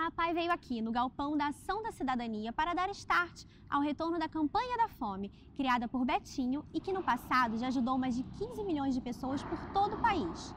A APAI veio aqui no galpão da Ação da Cidadania para dar start ao retorno da campanha da fome, criada por Betinho e que no passado já ajudou mais de 15 milhões de pessoas por todo o país.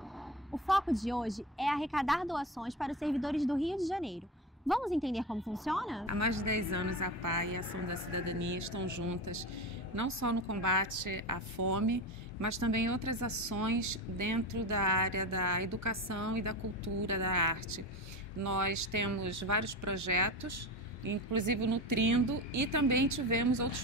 O foco de hoje é arrecadar doações para os servidores do Rio de Janeiro. Vamos entender como funciona? Há mais de 10 anos a APAI e a Ação da Cidadania estão juntas, não só no combate à fome, mas também outras ações dentro da área da educação e da cultura, da arte. Nós temos vários projetos inclusive nutrindo, e também tivemos outros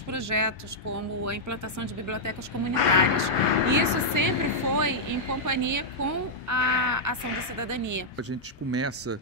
projetos, como a implantação de bibliotecas comunitárias. E isso sempre foi em companhia com a Ação da Cidadania. A gente começa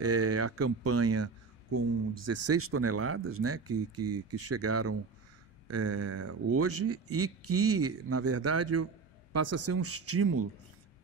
é, a campanha com 16 toneladas, né, que, que, que chegaram é, hoje e que, na verdade, passa a ser um estímulo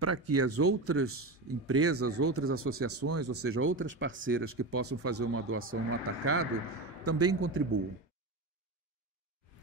para que as outras empresas, outras associações, ou seja, outras parceiras que possam fazer uma doação no atacado, também contribuam.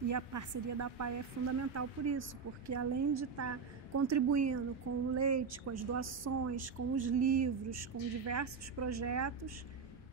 E a parceria da PAI é fundamental por isso, porque além de estar contribuindo com o leite, com as doações, com os livros, com diversos projetos,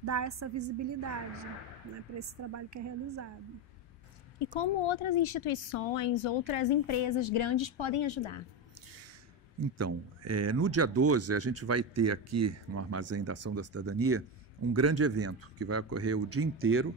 dá essa visibilidade né, para esse trabalho que é realizado. E como outras instituições, outras empresas grandes podem ajudar? Então, é, no dia 12, a gente vai ter aqui no Armazém da Ação da Cidadania um grande evento que vai ocorrer o dia inteiro.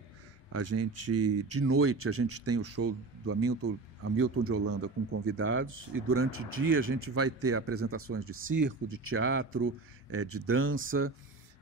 A gente, de noite, a gente tem o show do Hamilton, Hamilton de Holanda com convidados e durante o dia a gente vai ter apresentações de circo, de teatro, é, de dança,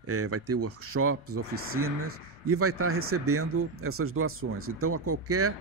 é, vai ter workshops, oficinas e vai estar recebendo essas doações. Então, a qualquer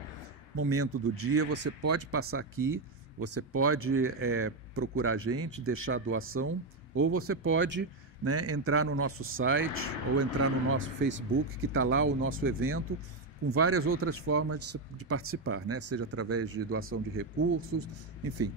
momento do dia, você pode passar aqui você pode é, procurar a gente, deixar a doação, ou você pode né, entrar no nosso site ou entrar no nosso Facebook, que está lá o nosso evento, com várias outras formas de, de participar, né? seja através de doação de recursos, enfim.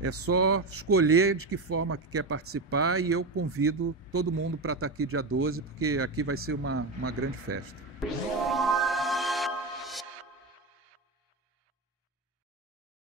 É só escolher de que forma que quer participar e eu convido todo mundo para estar tá aqui dia 12, porque aqui vai ser uma, uma grande festa.